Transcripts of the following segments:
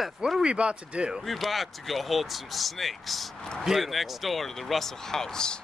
Seth, what are we about to do? We're about to go hold some snakes right next door to the Russell house.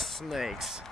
Snakes.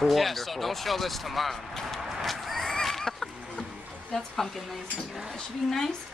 Wonderful. Yeah, so don't show this to mom. That's pumpkin nice. Look that. Should be nice.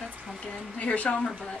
That's pumpkin. Here, show him her butt.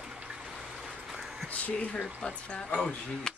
She, her butt's fat. Oh, jeez.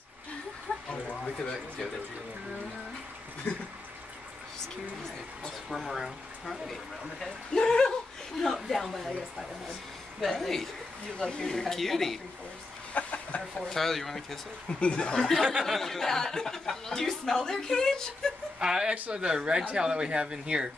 Oh. Look at that together. She's curious. I'll squirm around. Hi. No, no, no. No, down by, I guess, by the head. But Hey. you like your, your head Cutie. three-fourths. Four. Tyler, you want to kiss it? no. Do you smell their cage? Uh, actually, the red tail that we have in here,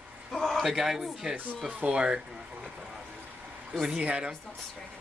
the guy would kiss before when he had him.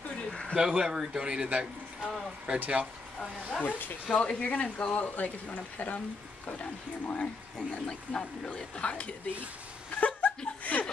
Who did? The, whoever donated that Oh, red tail. oh yeah. Would Go if you're gonna go like if you want to pet them, go down here more, and then like not really at the Hot head. kitty.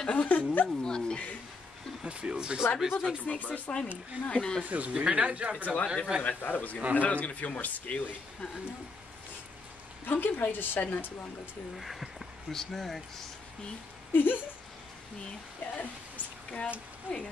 Ooh. That feels. A lot of people think snakes are slimy. They're not. That feels Your weird. nut job It's a lot different right? than I thought it was gonna. Be. I thought it was gonna feel more scaly. Uh uh. Pumpkin probably just shed not too long ago too. Who's next? Me. Me. Yeah. Just grab. There you go.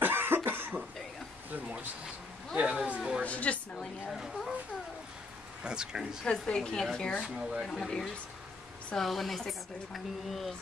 Grab her. there you go. There's. Yeah, there's four. She's just smelling it That's crazy. because they can't hear. smell They don't have ears. So when they stick out their tongue. cool.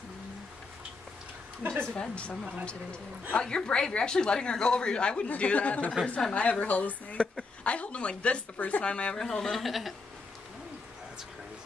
We just fed some of them today too. Oh, you're brave. You're actually letting her go over you. I wouldn't do that the first time I ever held a snake. I held him like this the first time I ever held him. That's crazy.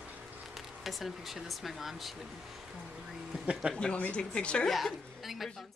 I sent a picture of this to my mom. She would freak. You want me to take a picture? Yeah. I think my phone's.